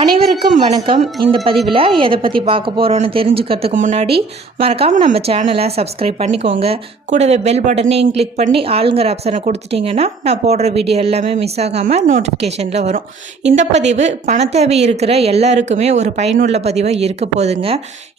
அனைவருக்கும் வணக்கம். இந்த பதிவில் எதை பற்றி பார்க்க போகிறோன்னு தெரிஞ்சுக்கிறதுக்கு முன்னாடி மறக்காமல் நம்ம சேனலை சப்ஸ்கிரைப் பண்ணிக்கோங்க. கூடவே பெல் பட்டனையும் கிளிக் பண்ணி ஆளுங்கிற ஆப்ஷனை கொடுத்துட்டிங்கன்னா நான் போடுற வீடியோ எல்லாமே மிஸ் ஆகாமல் நோட்டிஃபிகேஷனில் வரும். இந்த பதிவு பண தேவை இருக்கிற எல்லாருக்குமே ஒரு பயனுள்ள பதிவாக இருக்க போதுங்க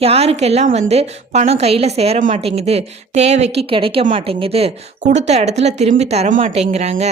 யாருக்கெல்லாம் வந்து பணம் கையில் சேர மாட்டேங்குது தேவைக்கு கிடைக்க மாட்டேங்குது கொடுத்த இடத்துல திரும்பி தர மாட்டேங்கிறாங்க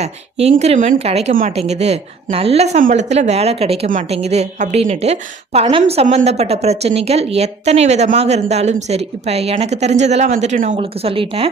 இன்க்ரிமெண்ட் கிடைக்க மாட்டேங்குது நல்ல சம்பளத்தில் வேலை கிடைக்க மாட்டேங்குது அப்படின்னுட்டு பணம் சம்மந்தப்பட்ட பிரச்சனைகள் எத்தனை விதமாக இருந்தாலும் சரி இப்போ எனக்கு தெரிஞ்சதெல்லாம் வந்துட்டு நான் உங்களுக்கு சொல்லிட்டேன்.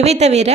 இவை தவிர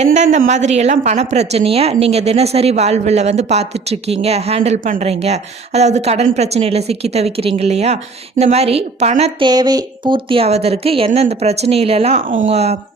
எந்தெந்த மாதிரியெல்லாம் பணப்பிரச்சனையை நீங்கள் தினசரி வாழ்வில் வந்து பார்த்துட்ருக்கீங்க ஹேண்டில் பண்ணுறீங்க அதாவது கடன் பிரச்சனையில் சிக்கி தவிக்கிறீங்க இல்லையா? இந்த மாதிரி பண தேவை பூர்த்தி ஆவதற்கு எந்தெந்த பிரச்சனையிலலாம் அவங்க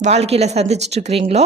வாழ்க்கையில் சந்திச்சிட்ருக்கிறீங்களோ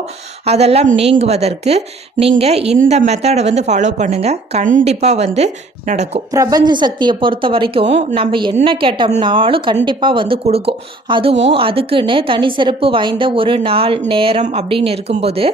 அதெல்லாம் நீங்குவதற்கு நீங்கள் இந்த மெத்தடை வந்து ஃபாலோ பண்ணுங்கள் கண்டிப்பாக வந்து நடக்கும். பிரபஞ்ச சக்தியை பொறுத்த வரைக்கும் நம்ம என்ன கேட்டோம்னாலும் கண்டிப்பாக வந்து கொடுக்கும். அதுவும் அதுக்குன்னு தனி சிறப்பு வாய்ந்த ஒரு நாள் நேரம் அப்படின்னு இருக்கும்போது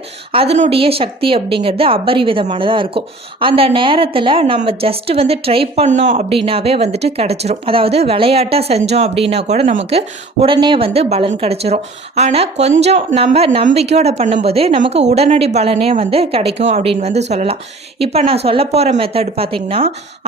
அதனுடைய சக்தி அப்படிங்கிறது அபரிவிதமானதாக இருக்கும். அந்த நேரத்தில் நம்ம ஜஸ்ட் வந்து ட்ரை பண்ணோம் அப்படின்னாவே வந்துட்டு கிடச்சிரும். அதாவது விளையாட்டாக செஞ்சோம் அப்படின்னா கூட நமக்கு உடனே வந்து பலன் கிடச்சிரும். ஆனால் கொஞ்சம் நம்ம நம்பிக்கையோடு பண்ணும்போது நமக்கு உடனடி பலனே வந்து கிடைக்கும் அப்படின்னு வந்து சொல்லலாம். இப்போ நான் சொல்ல போகிற மெத்தட் பார்த்திங்கன்னா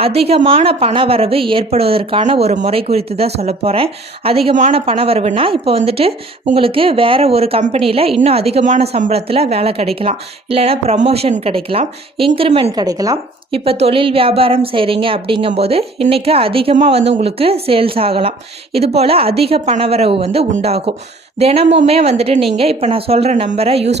அதிகமான பணவரவு ஏற்படுவதற்கான ஒரு முறை குறித்து தான் சொல்ல போகிறேன் அதிகமான பணவரவுனா இப்போ வந்துட்டு உங்களுக்கு வேறு ஒரு கம்பெனியில் இன்னும் அதிகமான சம்பளத்தில் வேலை கிடைக்கலாம். இல்லைன்னா ப்ரமோஷன் கிடைக்கலாம் இன்க்ரிமெண்ட் கிடைக்கலாம். இப்போ தொழில் வியாபாரம் செய்கிறீங்க அப்படிங்கும்போது இன்றைக்கி அதிகமாக வந்து உங்களுக்கு சேல்ஸ் ஆகலாம். இது போல் அதிக பணவரவு வந்து உண்டாகும். தினமுமே வந்துட்டு நீங்கள் இப்போ நான் சொல்கிற நம்பரை யூஸ்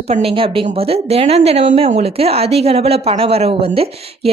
பண்ணீங்க அப்படிங்கும்போது தினம் தினமுமே உங்களுக்கு அதிக அளவில் பணவரவு வந்து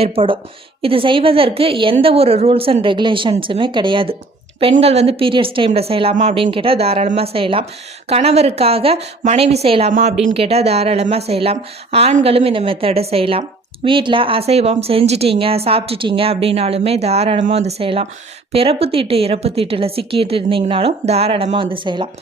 ஏற்படும். இது செய்வதற்கு எந்த ஒரு ரூல்ஸ் அண்ட் ரெகுலேஷன்ஸுமே கிடையாது. பெண்கள் வந்து பீரியட்ஸ் டைமில் செய்யலாமா அப்படின்னு கேட்டால் தாராளமாக செய்யலாம். கணவருக்காக மனைவி செய்யலாமா அப்படின்னு கேட்டால் தாராளமாக செய்யலாம். ஆண்களும் இந்த மெத்தடை செய்யலாம். வீட்டில் அசைவம் செஞ்சிட்டீங்க சாப்பிட்டுட்டீங்க அப்படின்னாலுமே தாராளமாக வந்து செய்யலாம். பிறப்பு தீட்டு இறப்பு தீட்டில் சிக்கிட்டு இருந்தீங்கனாலும் தாராளமாக வந்து செய்யலாம்.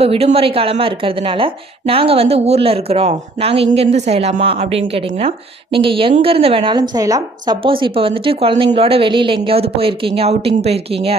இப்போ விடுமுறை காலமாக இருக்கிறதுனால நாங்கள் வந்து ஊரில் இருக்கிறோம். நாங்கள் இங்கேருந்து செய்யலாமா அப்படின்னு கேட்டிங்கன்னா நீங்கள் எங்கேருந்து வேணாலும் செய்யலாம். சப்போஸ் இப்போ வந்துட்டு குழந்தைங்களோட வெளியில் எங்கேயாவது போயிருக்கீங்க அவுட்டிங் போயிருக்கீங்க.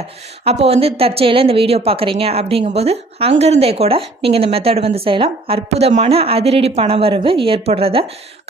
அப்போ வந்து தற்செயலில் இந்த வீடியோ பார்க்குறீங்க அப்படிங்கும்போது அங்கேருந்தே கூட நீங்கள் இந்த மெத்தட் வந்து செய்யலாம். அற்புதமான அதிரடி பணவரவு ஏற்படுறத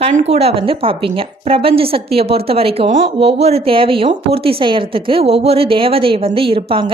கண்கூட வந்து பார்ப்பீங்க பிரபஞ்ச சக்தியை பொறுத்த வரைக்கும் ஒவ்வொரு தேவையும் பூர்த்தி செய்யறதுக்கு ஒவ்வொரு தேவதை வந்து இருப்பாங்க.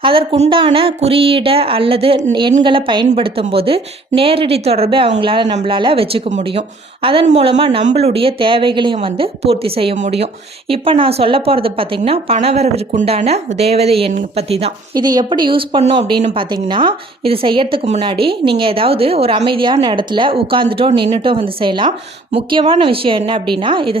அதற்குண்டான குறியீடை அல்லது எண்களை பயன்படுத்தும் போது நேரடி தொடர்பை அவங்களால நம்மளால் வச்சுக்க முடியும். அதன் மூலமாக நம்மளுடைய தேவைகளையும் வந்து பூர்த்தி செய்ய முடியும். இப்போ நான் சொல்ல போகிறது பார்த்திங்கன்னா பணவரவிற்குண்டான தேவதை எண் பற்றி தான் இது எப்படி யூஸ் பண்ணும் அப்படின்னு பார்த்தீங்கன்னா இது செய்யறதுக்கு முன்னாடி நீங்கள் ஏதாவது ஒரு அமைதியான இடத்துல உட்காந்துட்டோ நின்றுட்டோ வந்து செய்யலாம். முக்கியமான விஷயம் என்ன அப்படின்னா இதை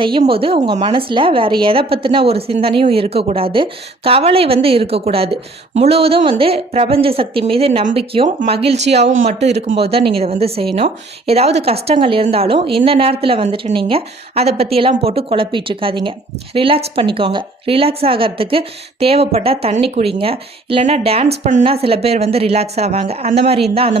செய்யும்போது உங்கள் மனசில் வேறு எதை பற்றின ஒரு சிந்தனையும் இருக்கக்கூடாது. கவலை வந்து இருக்கக்கூடாது. முழுவதும் வந்து பிரபஞ்ச சக்தி மீது நம்பிக்கையும் மகிழ்ச்சியாகவும் மட்டும் இருக்கும்போது தான் நீங்கள் இதை வந்து செய்யணும். ஏதாவது கஷ்டங்கள் இருந்தாலும் இந்த நேரத்தில் வந்துட்டு நீங்கள் அதை பற்றியெல்லாம் போட்டு குழப்பிட்டு இருக்காதீங்க. ரிலாக்ஸ் பண்ணிக்கோங்க. ரிலாக்ஸ் ஆகிறதுக்கு தேவைப்பட்டால் தண்ணி குடிங்க. இல்லைன்னா டான்ஸ் பண்ணால் சில பேர் வந்து ரிலாக்ஸ் ஆவாங்க. அந்த மாதிரி இருந்தால் அந்த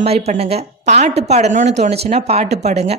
மாதிரி பண்ணுங்கள் பாட்டு பாடணும்னு தோணுச்சுன்னா பாட்டு பாடுங்க.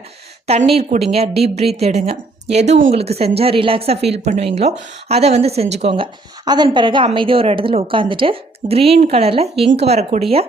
தண்ணீர் குடிங்க. டீப் ப்ரீத் எடுங்க. எது உங்களுக்கு செஞ்சால் ரிலாக்ஸாக ஃபீல் பண்ணுவீங்களோ அதை வந்து செஞ்சுக்கோங்க. அதன் பிறகு அமைதியாக ஒரு இடத்துல உட்காந்துட்டு க்ரீன் கலரில் இங்க் வரக்கூடிய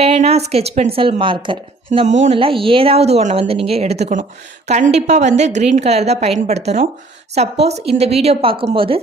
பேனா ஸ்கெச் பென்சில் மார்க்கர் இந்த மூணில் ஏதாவது ஒன்றை வந்து நீங்கள் எடுத்துக்கணும். கண்டிப்பாக வந்து க்ரீன் கலர் தான் பயன்படுத்தணும். சப்போஸ் இந்த வீடியோ பார்க்கும்போது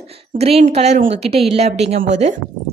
க்ரீன் கலர் உங்ககிட்ட இல்லை அப்படிங்கும்போது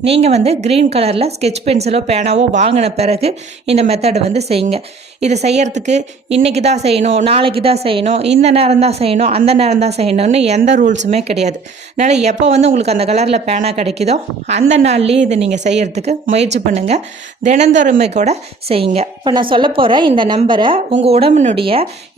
நீங்கள் வந்து க்ரீன் கலரில் ஸ்கெச் பென்சிலோ பேனாவோ வாங்கின பிறகு இந்த மெத்தடை வந்து செய்யுங்க. இதை செய்யறதுக்கு இன்றைக்கி தான் செய்யணும் நாளைக்கு தான் செய்யணும் இந்த நேரம் தான் செய்யணும் அந்த நேரம் தான் செய்யணும்னு எந்த ரூல்ஸுமே கிடையாது. அதனால் எப்போ வந்து உங்களுக்கு அந்த கலரில் பேனா கிடைக்குதோ அந்த நாள்லேயும் இதை நீங்கள் செய்யறதுக்கு முயற்சி பண்ணுங்கள் தினந்தொருமை கூட செய்யுங்க. இப்போ நான் சொல்ல போகிற இந்த நம்பரை உங்கள் உடம்பினுடைய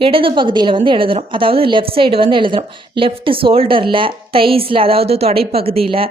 இடது பகுதியில் வந்து எழுதுகிறோம் அதாவது லெஃப்ட் சைடு வந்து எழுதுகிறோம் லெஃப்ட் ஷோல்டரில் தைஸில் அதாவது தொடைப்பகுதியில்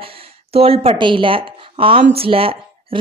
தோள்பட்டையில் ஆர்ம்ஸில்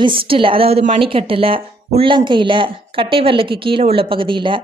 ரிஸ்ட்டில் அதாவது மணிக்கட்டில் உள்ளங்கையில் கட்டைவரலுக்கு கீழே உள்ள பகுதியில்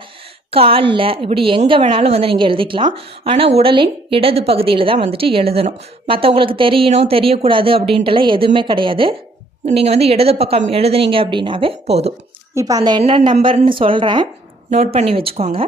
காலில் இப்படி எங்கே வேணாலும் வந்து நீங்கள் எழுதிக்கலாம். ஆனால் உடலின் இடது பகுதியில் தான் வந்துட்டு எழுதணும். மற்றவங்களுக்கு தெரியணும் தெரியக்கூடாது அப்படின்ட்டுலாம் எதுவுமே கிடையாது. நீங்கள் வந்து இடது பக்கம் எழுதுனீங்க அப்படின்னாவே போதும். இப்போ அந்த என்ன நம்பர்னு சொல்கிறேன் நோட் பண்ணி வச்சுக்கோங்க.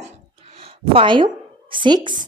Five six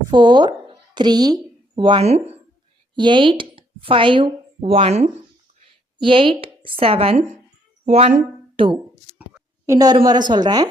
four three one eight five one eight seven one two இன்னொரு முறை சொல்கிறேன்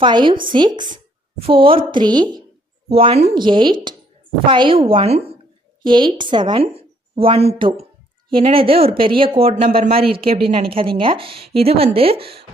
five six four three one eight five one eight seven one two என்னடா ஒரு பெரிய கோட் நம்பர் மாதிரி இருக்குது அப்படின்னு நினைக்காதீங்க. இது வந்து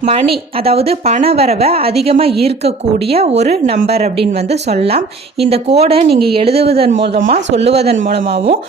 மணி அதாவது பண வரவை அதிகமாக ஈர்க்கக்கூடிய ஒரு நம்பர் அப்படின்னு வந்து சொல்லலாம். இந்த கோடை நீங்கள் எழுதுவதன் மூலமாக சொல்லுவதன் மூலமாகவும்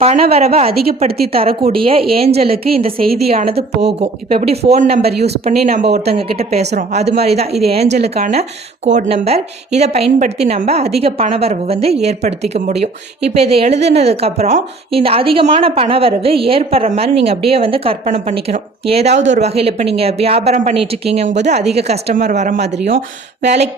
பணவரவை அதிகப்படுத்தி தரக்கூடிய ஏஞ்சலுக்கு இந்த செய்தியானது போகும். இப்போ எப்படி ஃபோன் நம்பர் யூஸ் பண்ணி நம்ம ஒருத்தங்க கிட்ட பேசுகிறோம் அது மாதிரி தான் இது ஏஞ்சலுக்கான கோட் நம்பர் இதை பயன்படுத்தி நம்ம அதிக பணவரவு வந்து ஏற்படுத்திக்க முடியும். இப்போ இதை எழுதுனதுக்கப்புறம் இந்த அதிகமான பணவரவு ஏற்படுற மாதிரி நீங்கள் அப்படியே வந்து கற்பனை பண்ணிக்கணும். ஏதாவது ஒரு வகையில் இப்போ நீங்கள் வியாபாரம் பண்ணிகிட்ருக்கீங்கும்போது அதிக கஸ்டமர் வர மாதிரியும் வேலைக்கு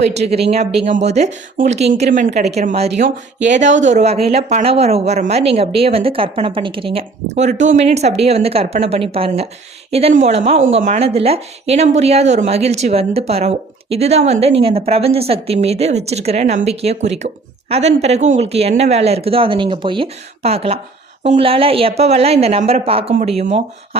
போயிட்டுருக்கிறீங்க அப்படிங்கும்போது உங்களுக்கு இன்க்ரிமெண்ட் கிடைக்கிற மாதிரியும் ஏதாவது ஒரு வகையில் பண வரவு வர மாதிரி நீங்கள் அப்படியே வந்து கற்பனை பண்ணிக்கிறீங்க. ஒரு டூ மினிட்ஸ் அப்படியே வந்து கற்பனை பண்ணி பாருங்கள் இதன் மூலமாக உங்கள் மனதில் இனம் புரியாத ஒரு மகிழ்ச்சி வந்து பரவும். இதுதான் வந்து நீங்கள் அந்த பிரபஞ்ச சக்தி மீது வச்சிருக்கிற நம்பிக்கையை குறிக்கும். அதன் பிறகு உங்களுக்கு என்ன வேலை இருக்குதோ அதை நீங்கள் போய் பார்க்கலாம். உங்களால் எப்போவெல்லாம் இந்த நம்பரை பார்க்க முடியுமோ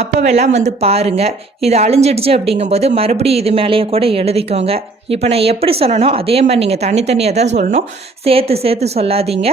அப்போவெல்லாம் வந்து பாருங்கள் இது அழிஞ்சிடுச்சு அப்படிங்கும்போது மறுபடியும் இது மேலேயே கூட எழுதிக்கோங்க. இப்போ நான் எப்படி சொல்லணும்? அதே மாதிரி நீங்கள் தனித்தனியாக தான் சொல்லணும். சேர்த்து சேர்த்து சொல்லாதீங்க.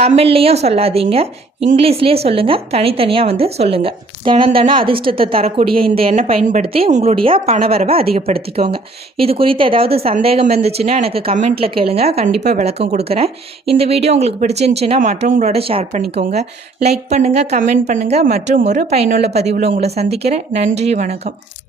தமிழ்லேயும் சொல்லாதீங்க. இங்கிலீஷ்லேயே சொல்லுங்கள் தனித்தனியாக வந்து சொல்லுங்கள் தினம் தினம் அதிர்ஷ்டத்தை தரக்கூடிய இந்த எண்ணெய் பயன்படுத்தி உங்களுடைய பணவரவை அதிகப்படுத்திக்கோங்க. இது குறித்து ஏதாவது சந்தேகம் இருந்துச்சுன்னா எனக்கு கமெண்ட்டில் கேளுங்க. கண்டிப்பாக விளக்கம் கொடுக்குறேன். இந்த வீடியோ உங்களுக்கு பிடிச்சிருந்துச்சின்னா மற்றவங்களோட ஷேர் பண்ணிக்கோங்க. லைக் பண்ணுங்கள் கமெண்ட் பண்ணுங்கள் மற்றும் ஒரு பயனுள்ள பதிவில் உங்களை சந்திக்கிறேன். நன்றி வணக்கம்.